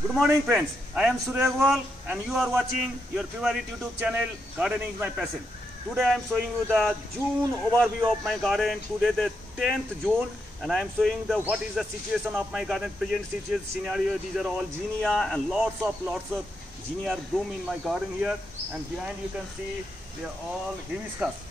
Good morning friends, I am Surya Agrawal and you are watching your favorite YouTube channel Gardening is my passion. Today I am showing you the June overview of my garden. Today the 10th June and I am showing the what is the situation of my garden, present situation scenario. These are all zinnia and lots of lots of zinnia bloom in my garden here and behind you can see they are all hibiscus.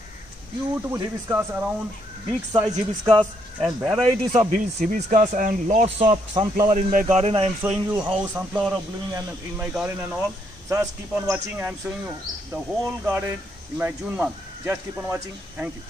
Beautiful hibiscus around big size hibiscus and varieties of hibiscus and lots of sunflower in my garden. I am showing you how sunflower are blooming and in my garden and all. Just keep on watching. I am showing you the whole garden in my June month. Just keep on watching. Thank you.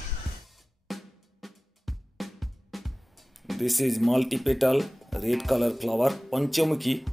This is multi-petal red color flower Panchamukhi,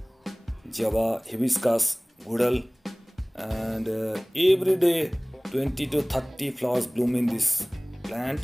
Java, hibiscus, gudal and uh, every day 20 to 30 flowers bloom in this plant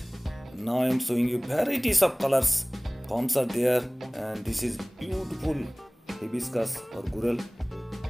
now i am showing you varieties of colors. Forms are there and this is beautiful hibiscus or gudal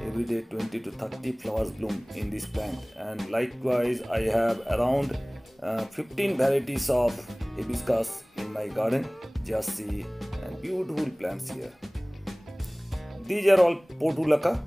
every day 20 to 30 flowers bloom in this plant. And likewise i have around uh, 15 varieties of hibiscus in my garden just see and beautiful plants here. These are all portulaca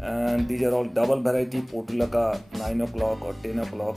and these are all double variety portulaca 9 o'clock or 10 o'clock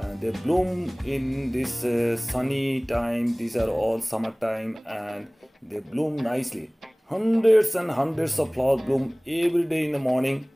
uh, they bloom in this uh, sunny time. These are all summertime and they bloom nicely. Hundreds and hundreds of flowers bloom every day in the morning.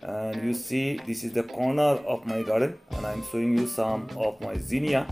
And you see this is the corner of my garden and i'm showing you some of my zinnia.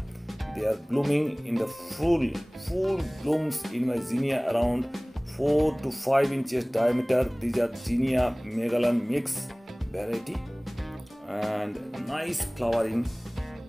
They are blooming in the full full blooms in my zinnia around 4 to 5 inches diameter. These are zinnia Magellan mix variety and nice flowering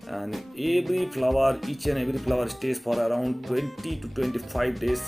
and every flower each and every flower stays for around 20 to 25 days.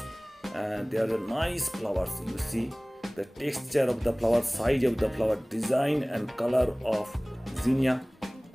And they are nice flowers you see. The texture of the flower size of the flower design and color of zinnia.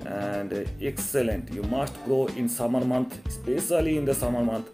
And excellent. You must grow in summer month especially in the summer month.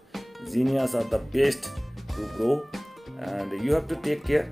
Zinnias are the best to grow. And you have to take care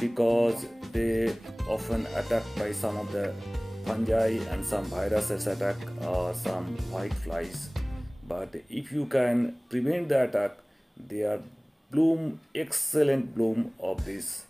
because they often attacked by some of the fungi and some viruses attack or some white flies but if you can prevent the attack they are bloom excellent bloom of this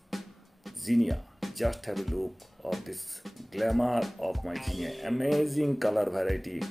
zinnia just have a look of this glamour of my zinnia amazing color variety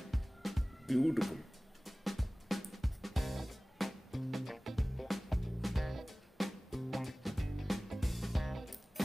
beautiful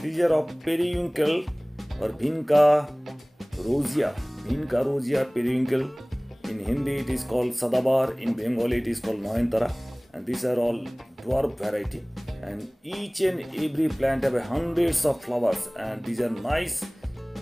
these are of periwinkle or vinca rosea vinca rosea periwinkle. In hindi it is called sadabahar. In bengali it is called noyantara. And these are all dwarf variety. And each and every plant have hundreds of flowers. And these are nice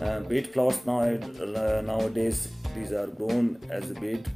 uh, bed flowers now uh, nowadays. These are grown as bed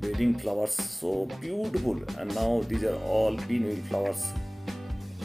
bedding flowers. So beautiful. And now these are all pinwheel flowers.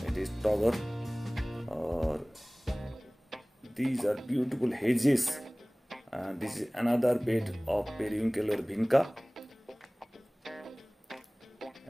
It is tagar or these are beautiful hedges and this is another bed of periwinkle or vinca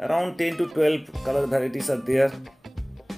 around 10 to 12 color varieties are there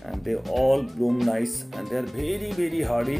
and they all bloom nice and they are very very hardy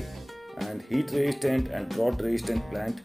and heat resistant and drought resistant plant.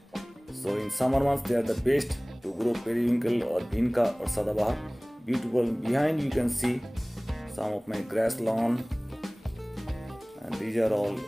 So in summer months they are the best to grow periwinkle or vinca or sadabahar beautiful behind you can see some of my grass lawn. And these are all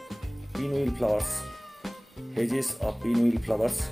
pinwheel flowers hedges of pinwheel flowers.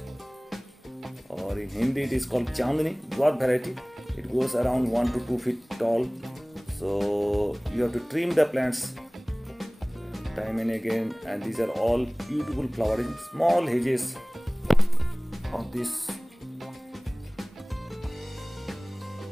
Or in Hindi it is called chandni. Dwarf variety. It goes around 1 to 2 feet tall. So you have to trim the plants time and again. And these are all beautiful flowering small hedges of this.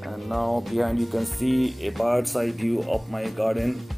And now behind you can see a bird's eye view of my garden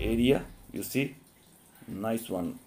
area. You see? Nice one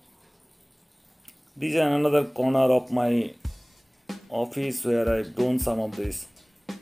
this is another corner of my office where I've grown some of this.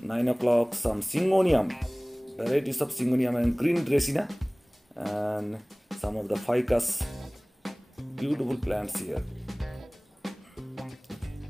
9 o'clock some syngonium varieties of syngonium and green dracaena and some of the ficus. Beautiful plants here.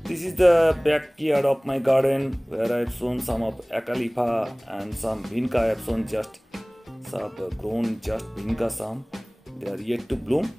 This is the backyard of my garden where I've sown some of Acalypha and some Vinca. I have sown just some grown just Vinca some. They are yet to bloom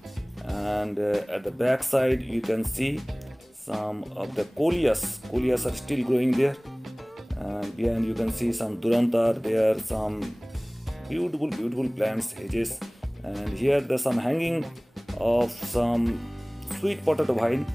and uh, at the back side you can see some of the coleus coleus are still growing there. And behind you can see some durantar there some beautiful beautiful plants hedges. And here there's some hanging of some sweet potato vine.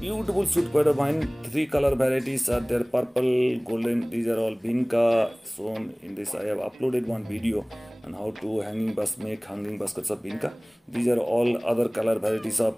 Beautiful sweet potato vine. Three color varieties are there. Purple golden these are all binka shown in this. I have uploaded one video on how to hanging bus make hanging baskets of binka these are all other color varieties of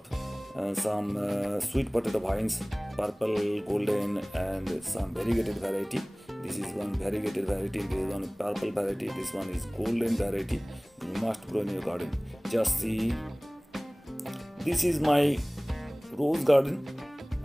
uh, some uh, sweet potato vines purple golden and some variegated variety. This is one variegated variety this is one purple variety this one is golden variety. You must grow in your garden. Just see. This is my rose garden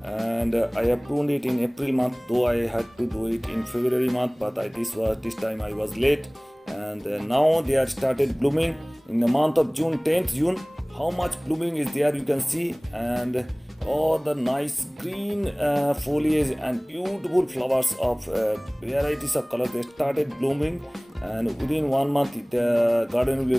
and uh, I have pruned it in April month though I had to do it in February month but I, this was this time I was late and uh, now they are started blooming. In the month of June 10th June how much blooming is there you can see. And all the nice green uh, foliage and beautiful flowers of uh, varieties of color they started blooming. And within one month the garden will be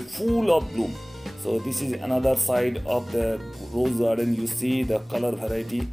full of bloom. So this is another side of the rose garden. You see the color variety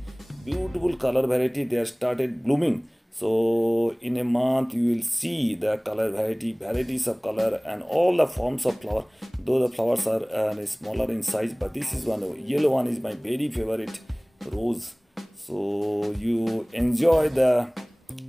beautiful color variety they started blooming so in a month you will see the color variety varieties of color and all the forms of flower though the flowers are uh, smaller in size but this is one of yellow one is my very favorite rose. So you enjoy the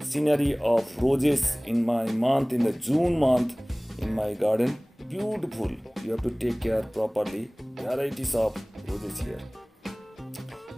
scenery of roses in my month in the june month in my garden. Beautiful. You have to take care properly. Varieties of roses here.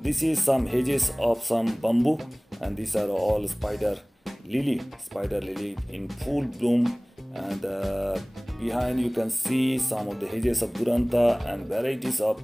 This is some hedges of some bamboo and these are all spider lily spider lily in full bloom. And uh, behind you can see some of the hedges of duranta and varieties of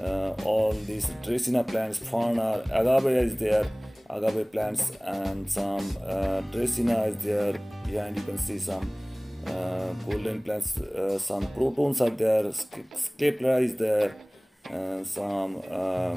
uh, all these dracaena plants. Fauna agave is there agave plants and some uh, dracaena is there. Behind you can see some uh, golden plants uh, some crotons are there scapula is there uh, some uh,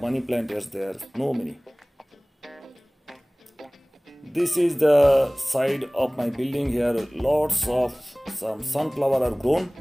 money planters there. No many this is the side of my building here. Lots of some sunflower are grown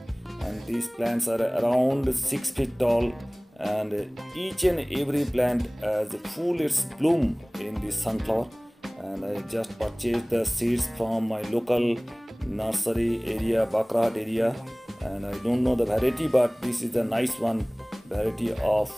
and these plants are around six feet tall. And each and every plant has full its bloom in this sunflower. And I just purchased the seeds from my local nursery area Bakrahat area. And I don't know the variety but this is the nice one variety of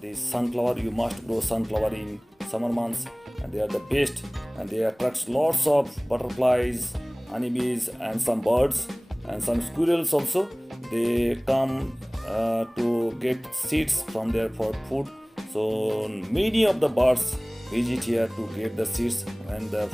this sunflower. You must grow sunflower in summer months and they are the best and they attract lots of butterflies honeybees and some birds and some squirrels also. They come uh, to get seeds from there for food. So many of the birds visit here to get the seeds. When the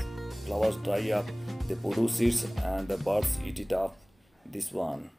flowers dry up they produce seeds and the birds eat it up. This one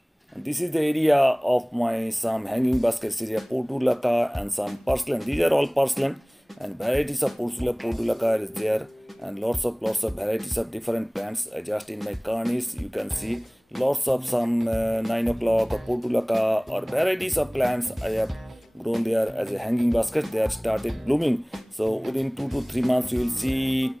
this is the area of my some hanging baskets. Area portulaca and some purslane these are all purslane and varieties of portula portulaca is there. And lots of lots of varieties of different plants. Uh, just in my cornice you can see lots of some uh, nine o'clock or portulaca or varieties of plants i have grown there as a hanging basket. They have started blooming. So within two to three months you will see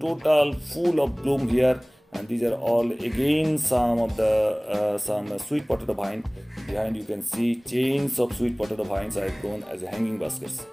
total full of bloom here and these are all again some of the uh, some sweet potato vine behind you can see chains of sweet potato vines I have grown as hanging baskets.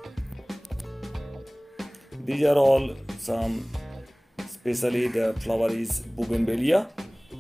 These are all some especially the flower is bougainvillea.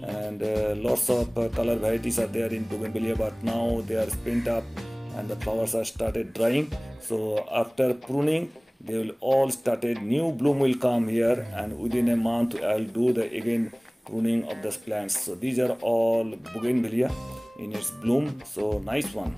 And uh, lots of uh, color varieties are there in bougainvillea but now they are spent up and the flowers are started drying. So after pruning they will all started new bloom will come here. And within a month i'll do the again pruning of the plants. So these are all bougainvillea in its bloom. So nice one.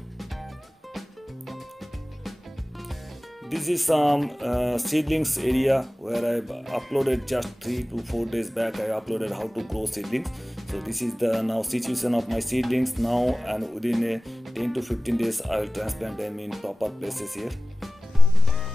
This is some uh, seedlings area where i uploaded just three to four days back. I uploaded how to grow seedlings. So this is the now situation of my seedlings now and within a 10 to 15 days i will transplant them in proper places here.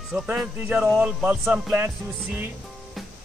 So friends these are all balsam plants you see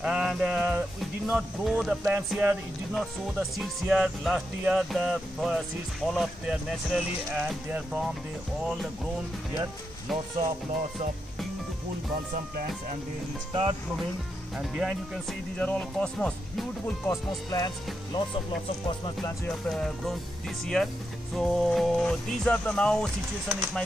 and uh, we did not grow the plants here. It did not sow the seeds here. Last year the uh, seeds fall off there naturally and therefrom they all grown here. Lots of lots of beautiful balsam plants and they will start blooming and behind you can see these are all cosmos beautiful cosmos plants. Lots of lots of cosmos plants we have uh, grown this year. So these are the now situation in my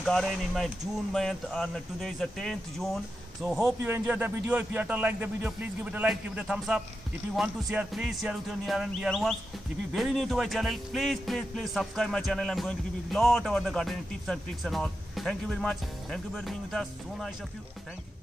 garden in my june month and today is the 10th june So hope you enjoyed the video. If you at all like the video, please give it a like, give it a thumbs up. If you want to share, please share with your near and dear ones. If you're very new to my channel, please, please, please subscribe my channel. I'm going to give you a lot about the gardening tips and tricks and all. Thank you very much. Thank you for being with us. So nice of you. Thank you.